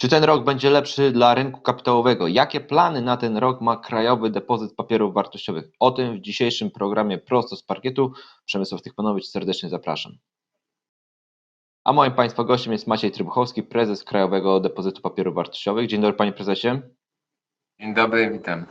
Czy ten rok będzie lepszy dla rynku kapitałowego? Jakie plany na ten rok ma Krajowy Depozyt Papierów Wartościowych? O tym w dzisiejszym programie Prosto z Parkietu. Przemysław Tychmanowicz, serdecznie zapraszam. A moim Państwa gościem jest Maciej Trybuchowski, prezes Krajowego Depozytu Papierów Wartościowych. Dzień dobry Panie Prezesie. Dzień dobry, witam.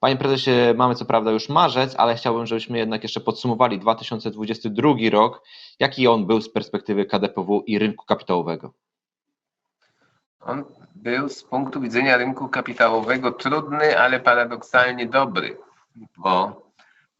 Panie Prezesie, mamy co prawda już marzec, ale chciałbym, żebyśmy jednak jeszcze podsumowali 2022 rok. Jaki on był z perspektywy KDPW i rynku kapitałowego? On był z punktu widzenia rynku kapitałowego trudny, ale paradoksalnie dobry, bo,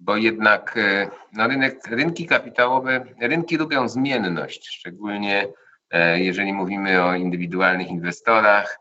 bo jednak e, no rynek, rynki kapitałowe, rynki lubią zmienność, szczególnie e, jeżeli mówimy o indywidualnych inwestorach,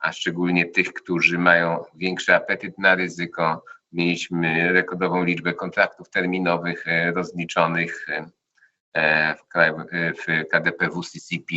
a szczególnie tych, którzy mają większy apetyt na ryzyko. Mieliśmy rekordową liczbę kontraktów terminowych e, rozliczonych w, KDPW CCP.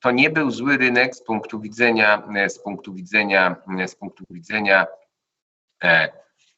To nie był zły rynek z punktu widzenia, z punktu widzenia, z punktu widzenia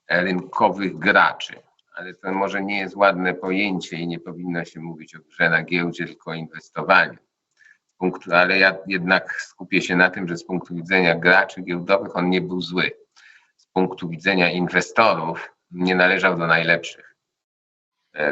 rynkowych graczy, ale to może nie jest ładne pojęcie i nie powinno się mówić o grze na giełdzie, tylko o inwestowaniu. Ale ja jednak skupię się na tym, że z punktu widzenia graczy giełdowych on nie był zły. Z punktu widzenia inwestorów nie należał do najlepszych,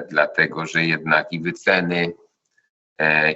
dlatego że jednak i wyceny,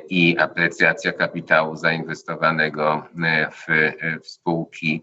i aprecjacja kapitału zainwestowanego w, w spółki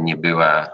nie była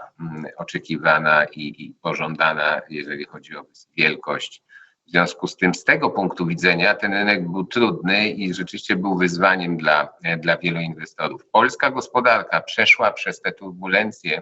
oczekiwana i, i, pożądana, jeżeli chodzi o wielkość. W związku z tym, z tego punktu widzenia, ten rynek był trudny i rzeczywiście był wyzwaniem dla, dla wielu inwestorów. Polska gospodarka przeszła przez te turbulencje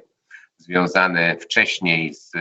związane wcześniej z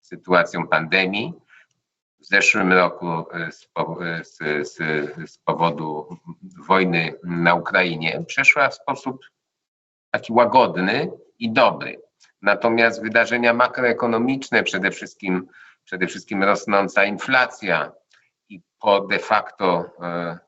sytuacją pandemii w zeszłym roku z, z, z, z, powodu wojny na Ukrainie przeszła w sposób taki łagodny i dobry. Natomiast wydarzenia makroekonomiczne, przede wszystkim, przede wszystkim rosnąca inflacja i po de facto e,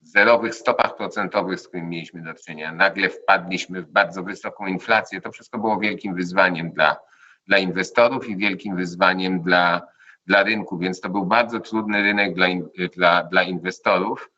zerowych stopach procentowych, z którymi mieliśmy do czynienia, nagle wpadliśmy w bardzo wysoką inflację. To wszystko było wielkim wyzwaniem dla, dla inwestorów i wielkim wyzwaniem dla dla rynku, więc to był bardzo trudny rynek dla, dla, dla inwestorów.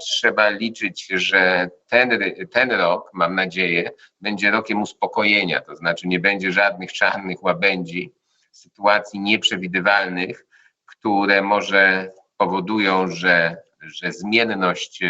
Trzeba liczyć, że ten, ten rok, mam nadzieję, będzie rokiem uspokojenia, to znaczy nie będzie żadnych czarnych łabędzi, sytuacji nieprzewidywalnych, które może powodują, że, że zmienność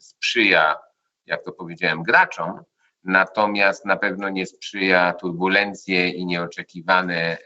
sprzyja, jak to powiedziałem, graczom, natomiast na pewno nie sprzyja turbulencje i nieoczekiwane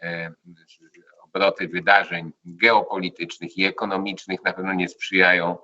obroty wydarzeń geopolitycznych i ekonomicznych na pewno nie sprzyjają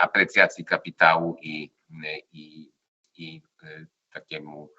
aprecjacji kapitału i, i, i takiemu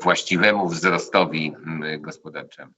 właściwemu wzrostowi gospodarczemu.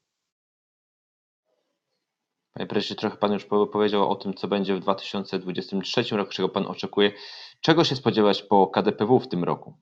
Panie prezesie, trochę Pan już powiedział o tym, co będzie w 2023 roku, czego Pan oczekuje. Czego się spodziewać po KDPW w tym roku?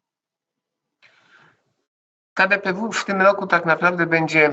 KDPW w tym roku tak naprawdę będzie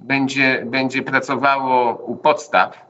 będzie, będzie pracowało u podstaw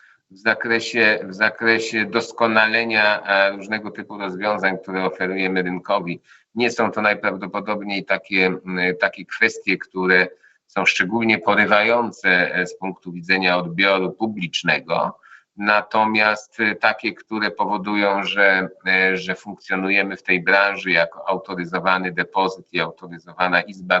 w zakresie, w zakresie doskonalenia różnego typu rozwiązań, które oferujemy rynkowi. Nie są to najprawdopodobniej takie, takie kwestie, które są szczególnie porywające z punktu widzenia odbioru publicznego, natomiast takie, które powodują, że, że funkcjonujemy w tej branży jako autoryzowany depozyt i autoryzowana izba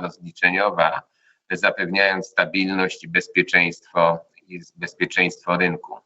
rozliczeniowa, zapewniając stabilność i bezpieczeństwo, i bezpieczeństwo rynku.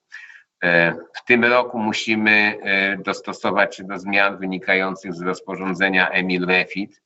W tym roku musimy dostosować się do zmian wynikających z rozporządzenia EMIR REFIT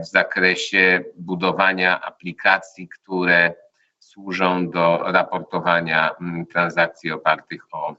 w zakresie budowania aplikacji, które służą do raportowania transakcji opartych o,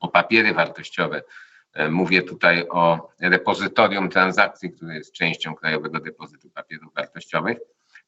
o papiery wartościowe. Mówię tutaj o repozytorium transakcji, które jest częścią Krajowego Depozytu Papierów Wartościowych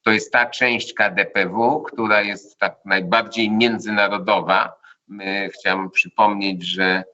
to jest ta część KDPW, która jest tak najbardziej międzynarodowa. My chciałem przypomnieć, że,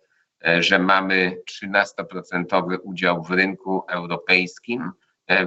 że mamy 13% udział w rynku europejskim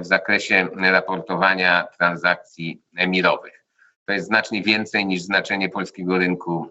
w zakresie raportowania transakcji emirowych. To jest znacznie więcej niż znaczenie polskiego rynku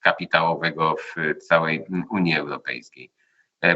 kapitałowego w całej Unii Europejskiej.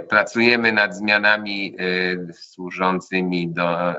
Pracujemy nad zmianami służącymi do,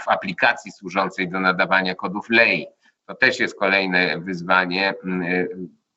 w aplikacji służącej do nadawania kodów lei. To też jest kolejne wyzwanie,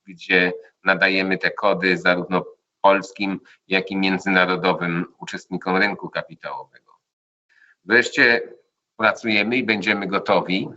gdzie nadajemy te kody zarówno polskim, jak i międzynarodowym uczestnikom rynku kapitałowego. Wreszcie pracujemy i będziemy gotowi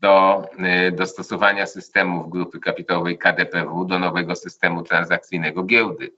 do dostosowania systemów grupy kapitałowej KDPW do nowego systemu transakcyjnego giełdy.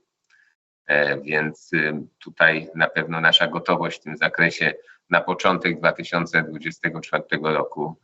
Więc tutaj na pewno nasza gotowość w tym zakresie na początek 2024 roku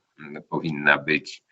powinna być,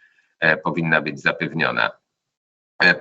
powinna być zapewniona.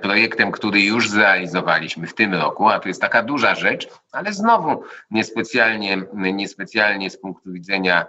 Projektem, który już zrealizowaliśmy w tym roku, a to jest taka duża rzecz, ale znowu niespecjalnie, niespecjalnie z punktu widzenia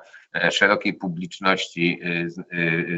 szerokiej publiczności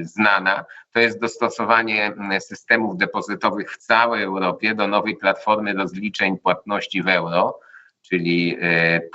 znana, to jest dostosowanie systemów depozytowych w całej Europie do nowej platformy rozliczeń płatności w euro, czyli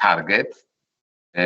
Target.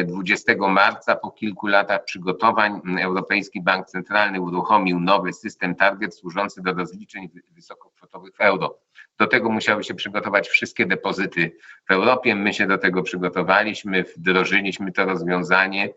20 marca po kilku latach przygotowań Europejski Bank Centralny uruchomił nowy system Target służący do rozliczeń wysokokwotowych w euro. Do tego musiały się przygotować wszystkie depozyty w Europie. My się do tego przygotowaliśmy, wdrożyliśmy to rozwiązanie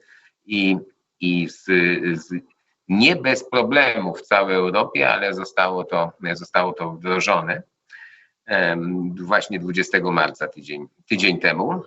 i, i z, z, nie bez problemu w całej Europie, ale zostało to, zostało to wdrożone właśnie 20 marca, tydzień, tydzień temu.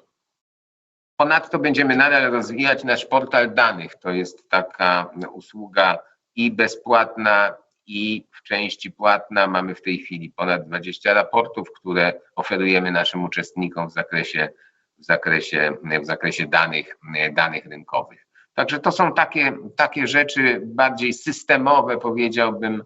Ponadto będziemy nadal rozwijać nasz portal danych. To jest taka usługa i bezpłatna, i w części płatna. Mamy w tej chwili ponad 20 raportów, które oferujemy naszym uczestnikom w zakresie, w zakresie, w zakresie danych, danych rynkowych. Także to są takie, takie rzeczy bardziej systemowe, powiedziałbym,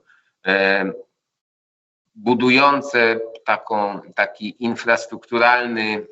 budujące taką, taki infrastrukturalny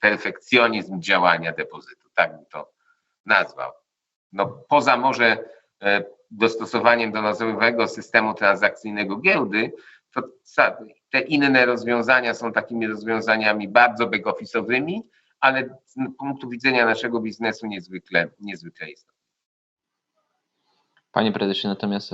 perfekcjonizm działania depozytu, tak bym to nazwał. No, poza może dostosowaniem do nowego systemu transakcyjnego giełdy, to te inne rozwiązania są takimi rozwiązaniami bardzo back-office'owymi, ale z punktu widzenia naszego biznesu niezwykle, niezwykle istotne. Panie prezesie, natomiast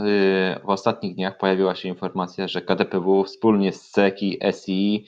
w ostatnich dniach pojawiła się informacja, że KDPW wspólnie z SEC i SI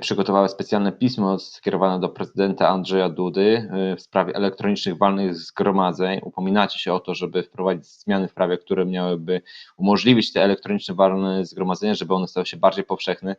przygotowały specjalne pismo skierowane do prezydenta Andrzeja Dudy w sprawie elektronicznych walnych zgromadzeń. Upominacie się o to, żeby wprowadzić zmiany w prawie, które miałyby umożliwić te elektroniczne walne zgromadzenia, żeby one stały się bardziej powszechne.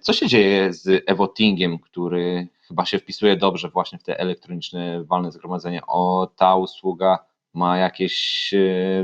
Co się dzieje z e-votingiem, który chyba się wpisuje dobrze właśnie w te elektroniczne walne zgromadzenia? O ta usługa ma jakieś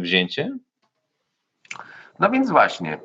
wzięcie? No więc właśnie.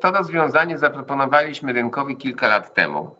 To rozwiązanie zaproponowaliśmy rynkowi kilka lat temu.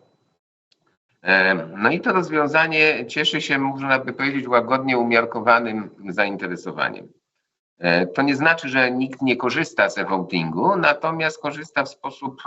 No i to rozwiązanie cieszy się, można by powiedzieć, łagodnie umiarkowanym zainteresowaniem. To nie znaczy, że nikt nie korzysta z e-votingu, natomiast korzysta w sposób,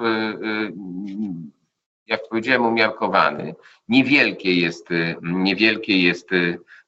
jak powiedziałem, umiarkowany. Niewielkie jest, niewielkie jest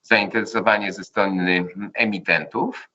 zainteresowanie ze strony emitentów.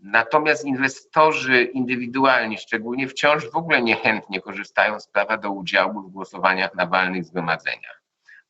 Natomiast inwestorzy indywidualni, szczególnie wciąż w ogóle niechętnie korzystają z prawa do udziału w głosowaniach na walnych zgromadzeniach.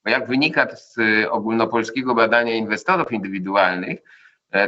Bo jak wynika z ogólnopolskiego badania inwestorów indywidualnych,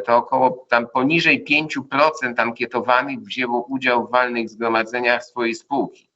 to około tam poniżej 5% ankietowanych wzięło udział w walnych zgromadzeniach swojej spółki.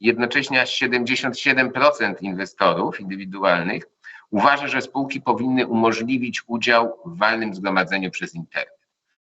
Jednocześnie aż 77% inwestorów indywidualnych uważa, że spółki powinny umożliwić udział w walnym zgromadzeniu przez internet.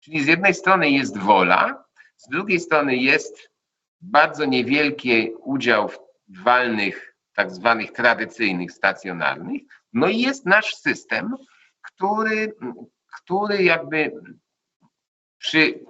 Czyli z jednej strony jest wola, z drugiej strony jest bardzo niewielki udział w walnych, tak zwanych tradycyjnych, stacjonarnych, no i jest nasz system, który, który jakby przy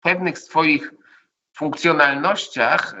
pewnych swoich funkcjonalnościach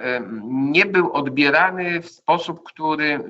nie był odbierany w sposób, który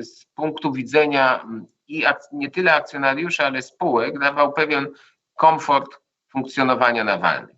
z punktu widzenia i nie tyle akcjonariuszy, ale spółek dawał pewien komfort funkcjonowania na walnym.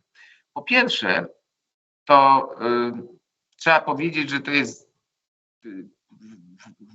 Po pierwsze, to y, trzeba powiedzieć, że to jest y,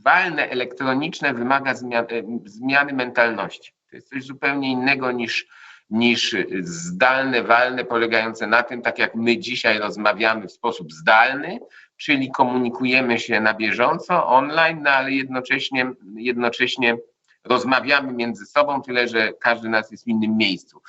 walne elektroniczne wymaga zmian, y, zmiany mentalności. To jest coś zupełnie innego niż, niż zdalne, walne, polegające na tym, tak jak my dzisiaj rozmawiamy w sposób zdalny, czyli komunikujemy się na bieżąco, online, no ale jednocześnie, jednocześnie rozmawiamy między sobą, tyle że każdy nas jest w innym miejscu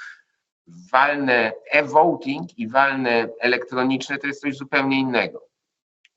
walne e-voting i walne elektroniczne to jest coś zupełnie innego.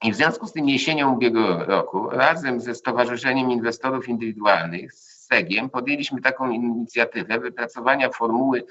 I w związku z tym jesienią ubiegłego roku razem ze Stowarzyszeniem Inwestorów Indywidualnych, z SEG-iem, podjęliśmy taką inicjatywę wypracowania formuły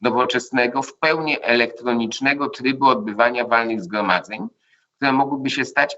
nowoczesnego, w pełni elektronicznego trybu odbywania walnych zgromadzeń, które mogłyby się stać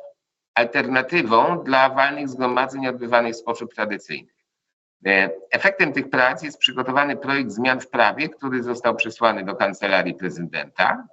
alternatywą dla walnych zgromadzeń odbywanych w sposób tradycyjny. E, Efektem tych prac jest przygotowany projekt zmian w prawie, który został przesłany do kancelarii prezydenta.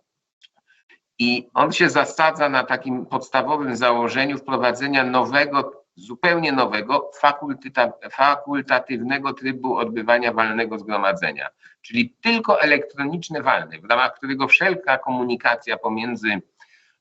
I on się zasadza na takim podstawowym założeniu wprowadzenia nowego, zupełnie nowego, fakultatywnego trybu odbywania walnego zgromadzenia, czyli tylko elektroniczny walny, w ramach którego wszelka komunikacja pomiędzy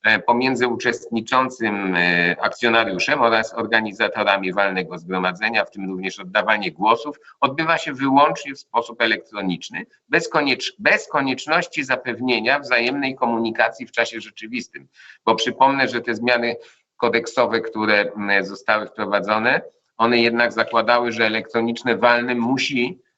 e, pomiędzy uczestniczącym e, akcjonariuszem oraz organizatorami walnego zgromadzenia, w tym również oddawanie głosów, odbywa się wyłącznie w sposób elektroniczny, bez, koniecz bez konieczności zapewnienia wzajemnej komunikacji w czasie rzeczywistym. Bo przypomnę, że te zmiany kodeksowe, które m, zostały wprowadzone, one jednak zakładały, że elektroniczne walne musi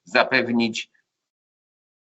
zapewnić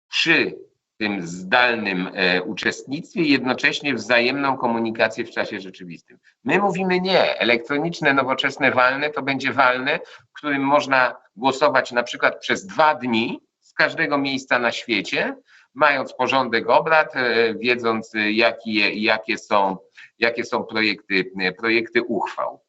przy tym zdalnym e, uczestnictwie jednocześnie wzajemną komunikację w czasie rzeczywistym. My mówimy nie, elektroniczne, nowoczesne walne to będzie walne, w którym można głosować na przykład przez dwa dni z każdego miejsca na świecie, mając porządek obrad, e, wiedząc e, jakie, jakie, są, jakie są projekty, e, projekty uchwał.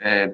E,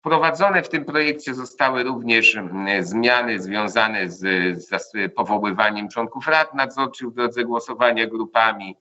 Wprowadzone w tym projekcie zostały również zmiany związane z, z powoływaniem członków rad nadzorczych w drodze głosowania grupami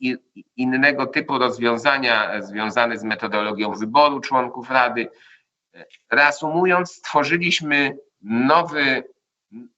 i innego typu rozwiązania związane z metodologią wyboru członków rady. Reasumując, stworzyliśmy nowy,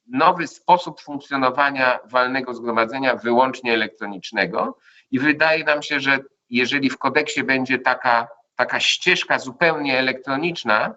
nowy sposób funkcjonowania walnego zgromadzenia wyłącznie elektronicznego i wydaje nam się, że jeżeli w kodeksie będzie taka taka ścieżka zupełnie elektroniczna,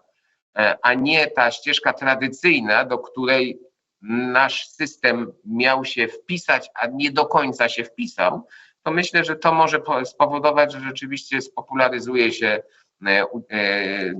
e, a nie ta ścieżka tradycyjna, do której nasz system miał się wpisać, a nie do końca się wpisał, to myślę, że to może po- spowodować, że rzeczywiście spopularyzuje się e, e,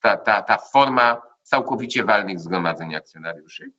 ta, ta, ta forma całkowicie walnych zgromadzeń akcjonariuszy.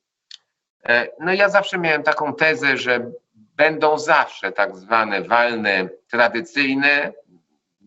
No ja zawsze miałem taką tezę, że będą zawsze tak zwane walne tradycyjne,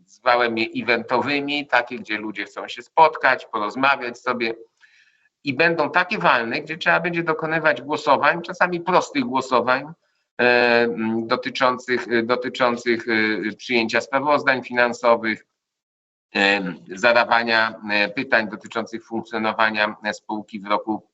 zwałem je eventowymi, takie, gdzie ludzie chcą się spotkać, porozmawiać sobie. I będą takie walne, gdzie trzeba będzie dokonywać głosowań, czasami prostych głosowań e, dotyczących, e, dotyczących e, przyjęcia sprawozdań finansowych, e, zadawania e, pytań dotyczących funkcjonowania spółki w roku,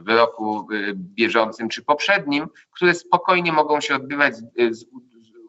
w roku e, bieżącym czy poprzednim, które spokojnie mogą się odbywać z, z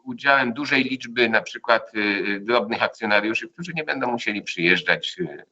udziałem dużej liczby na przykład y, drobnych akcjonariuszy, którzy nie będą musieli przyjeżdżać y,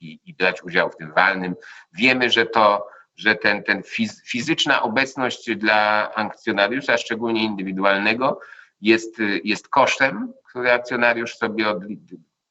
i, i brać udziału w tym walnym. Wiemy, że to, że ten, ten fiz, fizyczna obecność dla akcjonariusza, szczególnie indywidualnego, jest, y, jest kosztem, który akcjonariusz sobie odli,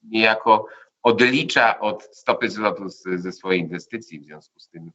niejako odlicza od stopy zwrotu z, ze swojej inwestycji, w związku z tym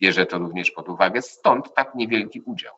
bierze to również pod uwagę, stąd tak niewielki udział.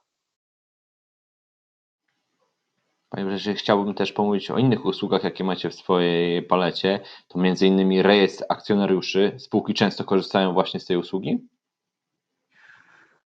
Panie prezesie, chciałbym też pomówić o innych usługach, jakie macie w swojej palecie. To między innymi rejestr akcjonariuszy. Spółki często korzystają właśnie z tej usługi?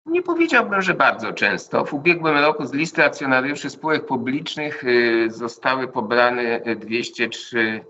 Nie powiedziałbym, że bardzo często. W ubiegłym roku z listy akcjonariuszy spółek publicznych y, zostały pobrane 203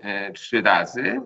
y, razy,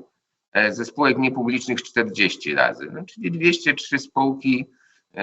ze spółek niepublicznych 40 razy. No, czyli 203 spółki e,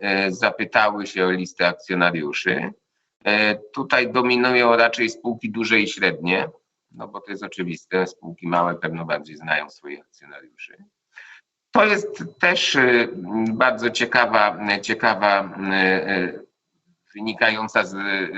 e, zapytały się o listę akcjonariuszy. E, Tutaj dominują raczej spółki duże i średnie, no bo to jest oczywiste, spółki małe pewno bardziej znają swoich akcjonariuszy. To jest też bardzo ciekawa, ciekawa wynikająca z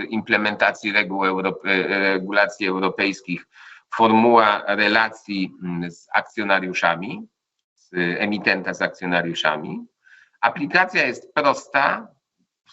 implementacji reguł regulacji europejskich formuła relacji mm, z akcjonariuszami, z emitenta z akcjonariuszami. Aplikacja jest prosta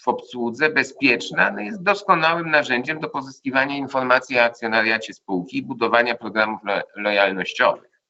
w obsłudze, bezpieczna, no jest doskonałym narzędziem do pozyskiwania informacji o akcjonariacie spółki i budowania programów lo lojalnościowych.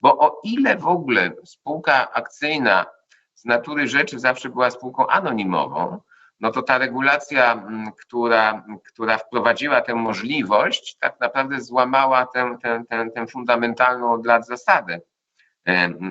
Bo o ile w ogóle spółka akcyjna z natury rzeczy zawsze była spółką anonimową, no to ta regulacja, m, która, która wprowadziła tę możliwość, tak naprawdę złamała tę, tę, tę, tę fundamentalną od lat zasadę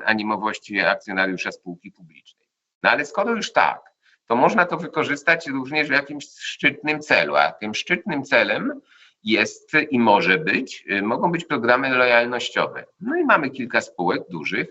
animowości akcjonariusza spółki publicznej. No ale skoro już tak, to można to wykorzystać również w jakimś szczytnym celu, a tym szczytnym celem jest i może być, y, mogą być programy lojalnościowe. No i mamy kilka spółek dużych,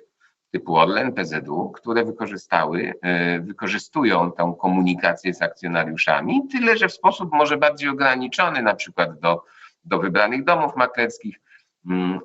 typu Orlen, PZU, które wykorzystały, y, wykorzystują tą komunikację z akcjonariuszami, tyle że w sposób może bardziej ograniczony, na przykład do, do wybranych domów maklerskich, mm,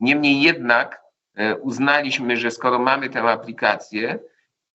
Niemniej jednak e, uznaliśmy, że skoro mamy tę aplikację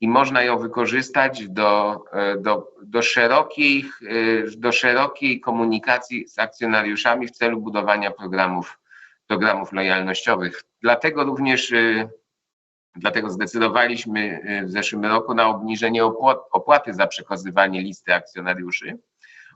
i można ją wykorzystać do, e, do, do, szerokiej, e, do szerokiej komunikacji z akcjonariuszami w celu budowania programów, programów lojalnościowych. Dlatego również e, Dlatego zdecydowaliśmy e, w zeszłym roku na obniżenie opłat, opłaty za przekazywanie listy akcjonariuszy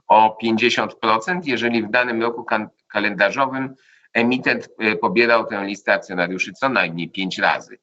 o 50%, jeżeli w danym roku kalendarzowym emitent e, pobierał tę listę akcjonariuszy co najmniej 5 razy,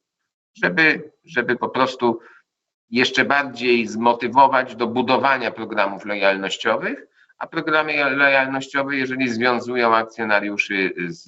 żeby, żeby po prostu jeszcze bardziej zmotywować do budowania programów lojalnościowych, a programy lojalnościowe, jeżeli związują akcjonariuszy z,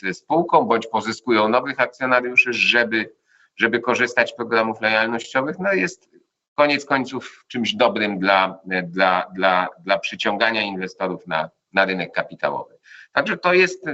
ze spółką bądź pozyskują nowych akcjonariuszy, żeby żeby korzystać z programów lojalnościowych, no jest koniec końców czymś dobrym dla, dla, dla, dla przyciągania inwestorów na, na rynek kapitałowy. Także to jest,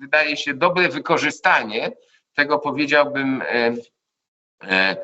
wydaje się, dobre wykorzystanie tego, powiedziałbym, e, e,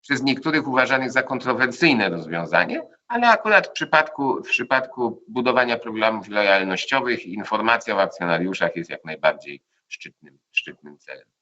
przez niektórych uważanych za kontrowersyjne rozwiązanie, ale akurat w przypadku, w przypadku budowania programów lojalnościowych informacja o akcjonariuszach jest jak najbardziej szczytnym, szczytnym celem.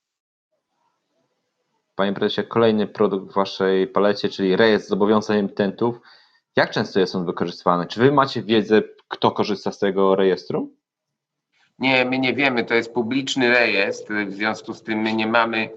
Panie prezesie, kolejny produkt w waszej palecie, czyli rejestr zobowiązań emitentów. Jak często jest on wykorzystywany? Czy wy macie wiedzę, kto korzysta z tego rejestru? Nie, my nie wiemy, to jest publiczny rejestr, w związku z tym my nie mamy,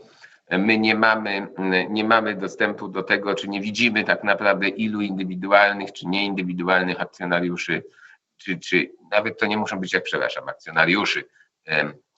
my nie mamy, nie mamy dostępu do tego, czy nie widzimy tak naprawdę ilu indywidualnych, czy nieindywidualnych akcjonariuszy, czy, czy nawet to nie muszą być, jak przepraszam, akcjonariuszy,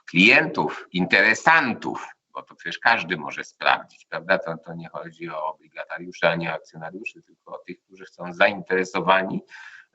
klientów, interesantów, bo to przecież każdy może sprawdzić, prawda? To, to nie chodzi o obligatariuszy ani akcjonariuszy, tylko o tych, którzy są zainteresowani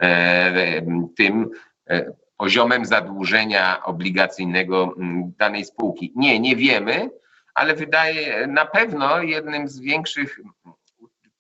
e, tym e, poziomem zadłużenia obligacyjnego danej spółki. Nie, nie wiemy, ale wydaje na pewno jednym z większych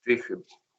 tych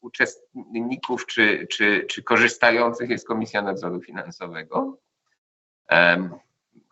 uczestników czy, czy, czy korzystających jest Komisja Nadzoru Finansowego.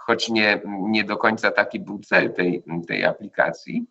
Choć nie, nie do końca taki był cel tej, tej aplikacji.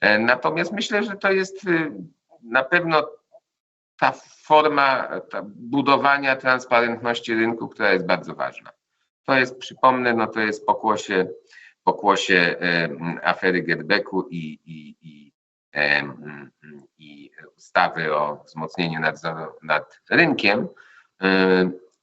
E, Natomiast myślę, że to jest y, na pewno ta forma ta budowania transparentności rynku, która jest bardzo ważna. To jest, przypomnę, no to jest pokłosie, pokłosie e, afery Getbacku i, i, i, e, i ustawy o wzmocnieniu nadzoru nad rynkiem.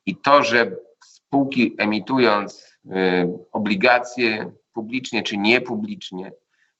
I to, że spółki emitując obligacje publicznie czy niepublicznie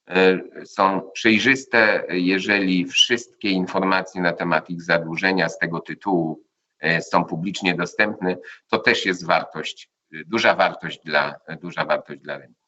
e, są przejrzyste, jeżeli wszystkie informacje na temat ich zadłużenia z tego tytułu e, są publicznie dostępne, to też jest wartość, duża wartość dla, duża wartość dla rynku.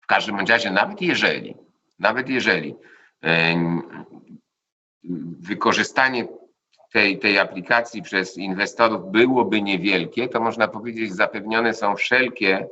W każdym razie, nawet jeżeli, nawet jeżeli wykorzystanie tej, tej aplikacji przez inwestorów byłoby niewielkie, to można powiedzieć, zapewnione są wszelkie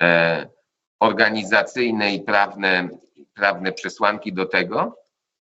e, organizacyjne i prawne, prawne przesłanki do tego,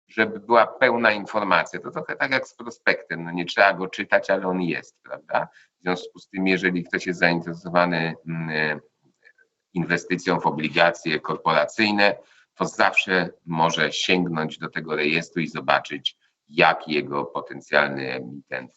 żeby była pełna informacja. To trochę tak jak z prospektem, no nie trzeba go czytać, ale on jest, prawda? W związku z tym, jeżeli ktoś jest zainteresowany mm, inwestycją w obligacje korporacyjne, to zawsze może sięgnąć do tego rejestru i zobaczyć, jak jego potencjalny emitent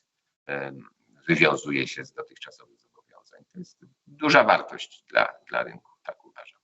em, wywiązuje się z dotychczasowych zobowiązań. To jest duża wartość dla, dla rynku, tak uważam.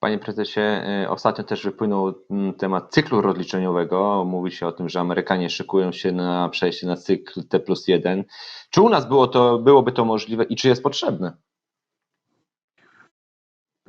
Panie prezesie, y, ostatnio też wypłynął mm, temat cyklu rozliczeniowego. Mówi się o tym, że Amerykanie szykują się na przejście na cykl T plus 1. Czy u nas było to, byłoby to możliwe i czy jest potrzebne?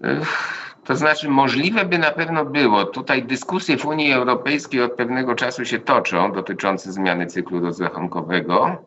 Ech, To znaczy, możliwe by na pewno było. Tutaj dyskusje w Unii Europejskiej od pewnego czasu się toczą dotyczące zmiany cyklu rozrachunkowego,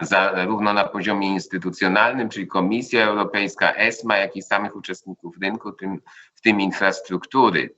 zarówno na poziomie instytucjonalnym, czyli Komisja Europejska, ESMA, jak i samych uczestników rynku, tym, w tym infrastruktury.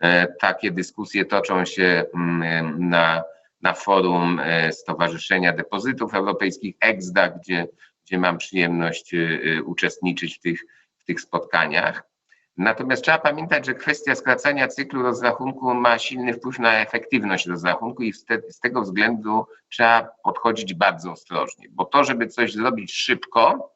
E, Takie dyskusje toczą się mm, na, na forum e, Stowarzyszenia Depozytów Europejskich EXDA, gdzie, gdzie mam przyjemność e, uczestniczyć w tych, w tych spotkaniach. Natomiast trzeba pamiętać, że kwestia skracania cyklu rozrachunku ma silny wpływ na efektywność rozrachunku i z, te, z tego względu trzeba podchodzić bardzo ostrożnie, bo to, żeby coś zrobić szybko,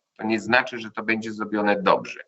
to nie znaczy, że to będzie zrobione dobrze.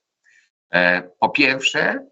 E, Po pierwsze,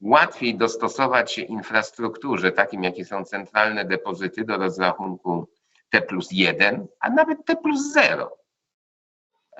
łatwiej dostosować się infrastrukturze, takim jakie są centralne depozyty do rozrachunku T plus 1, a nawet T plus 0.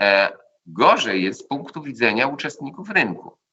E, Gorzej jest z punktu widzenia uczestników rynku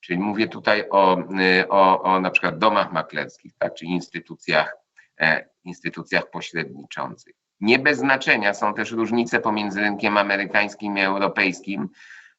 Czyli mówię tutaj o, y, o, o na przykład domach maklerskich, tak, czy instytucjach, e, instytucjach pośredniczących. Nie bez znaczenia są też różnice pomiędzy rynkiem amerykańskim i europejskim,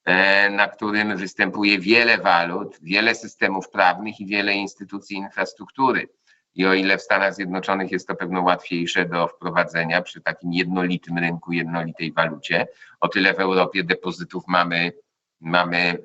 e, na którym występuje wiele walut, wiele systemów prawnych i wiele instytucji infrastruktury. I o ile w Stanach Zjednoczonych jest to pewno łatwiejsze do wprowadzenia przy takim jednolitym rynku, jednolitej walucie, o tyle w Europie depozytów mamy, mamy,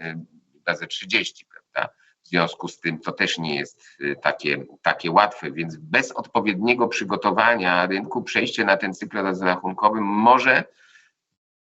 y, mamy razy 30, prawda? W związku z tym to też nie jest y, takie, takie łatwe, więc bez odpowiedniego przygotowania rynku przejście na ten cykl rozrachunkowy może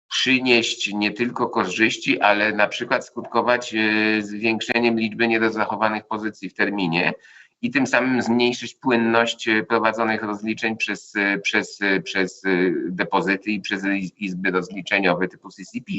przynieść nie tylko korzyści, ale na przykład skutkować y, zwiększeniem liczby nierozrachowanych pozycji w terminie i tym samym zmniejszyć płynność y, prowadzonych rozliczeń przez, przez, przez depozyty i przez izby rozliczeniowe typu CCP.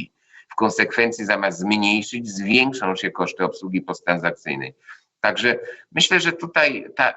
Konsekwencji zamiast zmniejszyć, zwiększą się koszty obsługi posttransakcyjnej. Także myślę, że tutaj ta,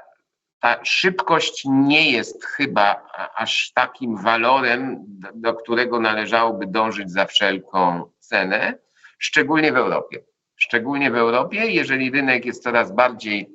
ta szybkość nie jest chyba aż takim walorem, do którego należałoby dążyć za wszelką cenę, szczególnie w Europie. Szczególnie w Europie, jeżeli rynek jest coraz bardziej,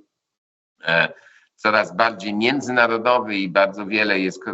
e, coraz bardziej międzynarodowy i bardzo wiele jest, e,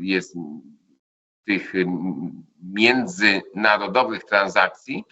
jest tych międzynarodowych transakcji,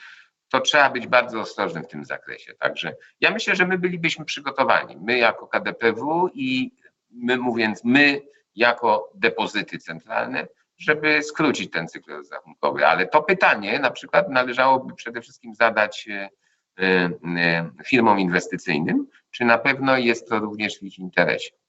to trzeba być bardzo ostrożnym w tym zakresie. Także ja myślę, że my bylibyśmy przygotowani, my jako KDPW i my mówiąc my jako depozyty centralne, żeby skrócić ten cykl rozrachunkowy. Ale to pytanie na przykład należałoby przede wszystkim zadać e, e, firmom inwestycyjnym, czy na pewno jest to również w ich interesie.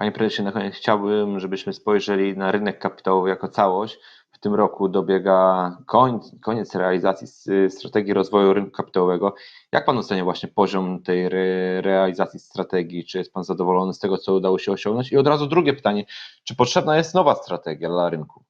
Panie prezesie, na koniec chciałbym, żebyśmy spojrzeli na rynek kapitałowy jako całość. W tym roku dobiega koniec, koniec realizacji strategii rozwoju rynku kapitałowego. Jak Pan ocenia właśnie poziom tej re, realizacji strategii? Czy jest Pan zadowolony z tego, co udało się osiągnąć? I od razu drugie pytanie, czy potrzebna jest nowa strategia dla rynku?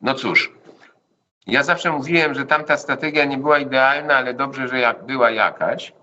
No cóż, ja zawsze mówiłem, że tamta strategia nie była idealna, ale dobrze, że jak była jakaś.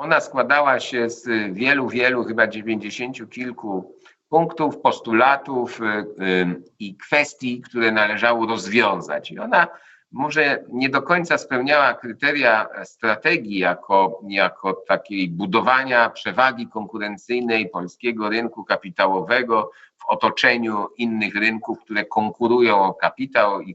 Ona składała się z wielu, wielu, chyba dziewięćdziesięciu kilku punktów, postulatów y, y, i kwestii, które należało rozwiązać. I ona może nie do końca spełniała kryteria strategii jako, jako takiej budowania przewagi konkurencyjnej polskiego rynku kapitałowego w otoczeniu innych rynków, które konkurują o kapitał i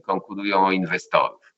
konkurują o inwestorów.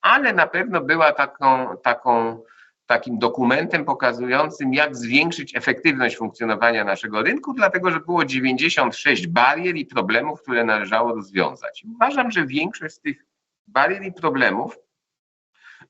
Ale na pewno była taką, taką takim dokumentem pokazującym, jak zwiększyć efektywność funkcjonowania naszego rynku, dlatego że było 96 barier i problemów, które należało rozwiązać. Uważam, że większość z tych barier i problemów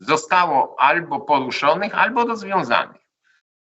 zostało albo poruszonych, albo rozwiązanych.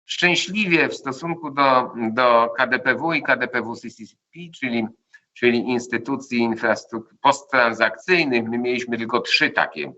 Szczęśliwie w stosunku do, do KDPW i KDPW CCP, czyli, czyli instytucji infrastruktur posttransakcyjnych, my mieliśmy tylko trzy takie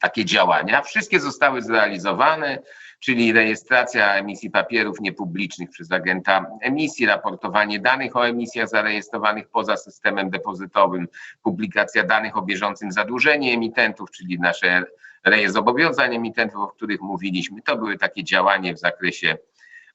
takie działania. Wszystkie zostały zrealizowane, czyli rejestracja emisji papierów niepublicznych przez agenta emisji, raportowanie danych o emisjach zarejestrowanych poza systemem depozytowym, publikacja danych o bieżącym zadłużeniu emitentów, czyli nasze rejestr zobowiązań emitentów, o których mówiliśmy. To były takie działania w zakresie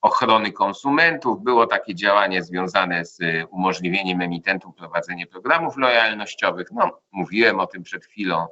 ochrony konsumentów, było takie działanie związane z umożliwieniem emitentom prowadzenia programów lojalnościowych. No, mówiłem o tym przed chwilą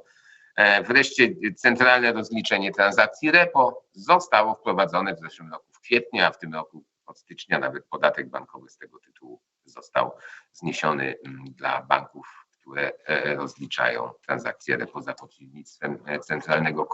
wreszcie centralne rozliczenie transakcji repo zostało wprowadzone w zeszłym roku w kwietniu, a w tym roku od stycznia nawet podatek bankowy z tego tytułu został zniesiony mm, dla banków, które e, rozliczają transakcje repo za pośrednictwem e, centralnego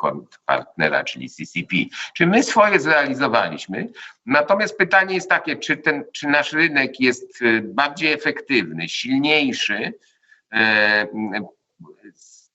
partnera, czyli CCP. Czy my swoje zrealizowaliśmy? Natomiast pytanie jest takie, czy, ten, czy nasz rynek jest bardziej efektywny, silniejszy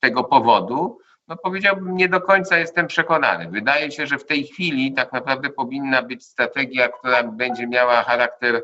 tego powodu, no powiedziałbym, nie do końca jestem przekonany. Wydaje się, że w tej chwili tak naprawdę powinna być strategia, która będzie miała charakter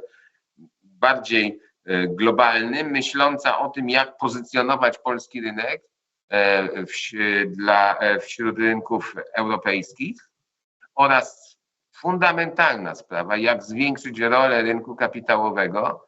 bardziej e, globalny, myśląca o tym, jak pozycjonować polski rynek e, dla, e, wśród rynków europejskich oraz fundamentalna sprawa, jak zwiększyć rolę rynku kapitałowego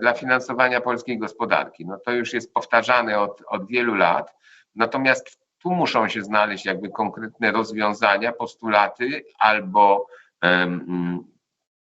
dla finansowania polskiej gospodarki. No to już jest powtarzane od, od wielu lat. Natomiast tu muszą się znaleźć jakby konkretne rozwiązania, postulaty albo um,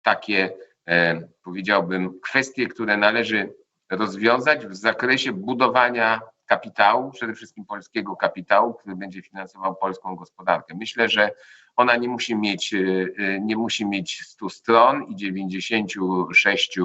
takie, powiedziałbym, kwestie, które należy rozwiązać w zakresie budowania kapitału, przede wszystkim polskiego kapitału, który będzie finansował polską gospodarkę. Myślę, że ona nie musi mieć, e, e, nie musi mieć 100 stron i 96,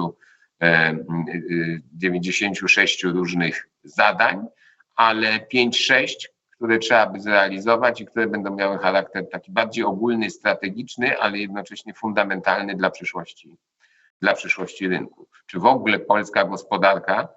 e, e, 96 różnych zadań, ale 5-6, które trzeba by zrealizować i które będą miały charakter taki bardziej ogólny, strategiczny, ale jednocześnie fundamentalny dla przyszłości, dla przyszłości rynku. Czy w ogóle polska gospodarka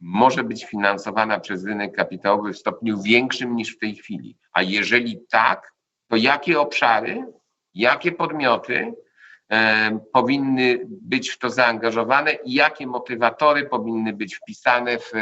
może być finansowana przez rynek kapitałowy w stopniu większym niż w tej chwili? A jeżeli tak, to jakie obszary, jakie podmioty e, powinny być w to zaangażowane i jakie motywatory powinny być wpisane w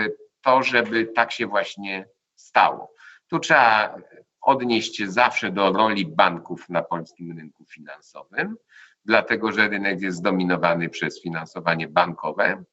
to, żeby tak się właśnie stało? Tu trzeba odnieść się zawsze do roli banków na polskim rynku finansowym, dlatego że rynek jest zdominowany przez finansowanie bankowe.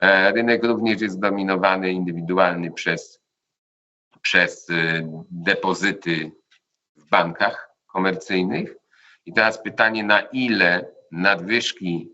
E, Rynek również jest zdominowany indywidualny przez, przez y, depozyty w bankach komercyjnych. I teraz pytanie, na ile nadwyżki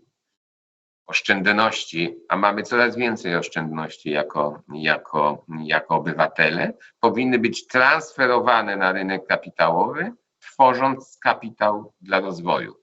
oszczędności, a mamy coraz więcej oszczędności jako, jako, jako obywatele, powinny być transferowane na rynek kapitałowy, tworząc kapitał dla rozwoju.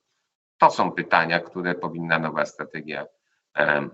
To są pytania, które powinna nowa strategia,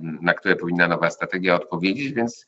na które powinna nowa strategia odpowiedzieć, więc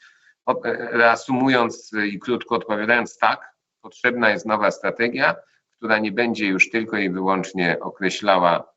reasumując i krótko odpowiadając, tak, potrzebna jest nowa strategia, która nie będzie już tylko i wyłącznie określała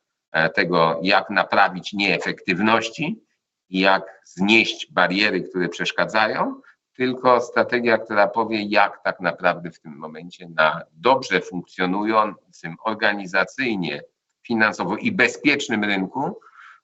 tego, jak naprawić nieefektywności i jak znieść bariery, które przeszkadzają, tylko strategia, która powie, jak tak naprawdę w tym momencie na dobrze funkcjonującym organizacyjnie, finansowo i bezpiecznym rynku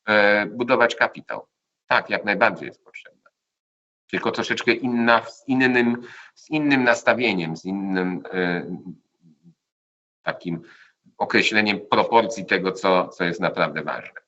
e, budować kapitał. Tak, jak najbardziej jest potrzebna. Tylko troszeczkę inna, z innym, z innym nastawieniem, z innym e, takim określeniem proporcji tego, co, co jest naprawdę ważne.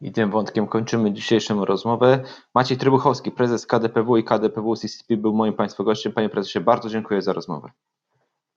I tym wątkiem kończymy dzisiejszą rozmowę. Maciej Trybuchowski, prezes KDPW i KDPW CCP był moim Państwa gościem. Panie prezesie, bardzo dziękuję za rozmowę.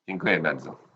Dziękuję bardzo.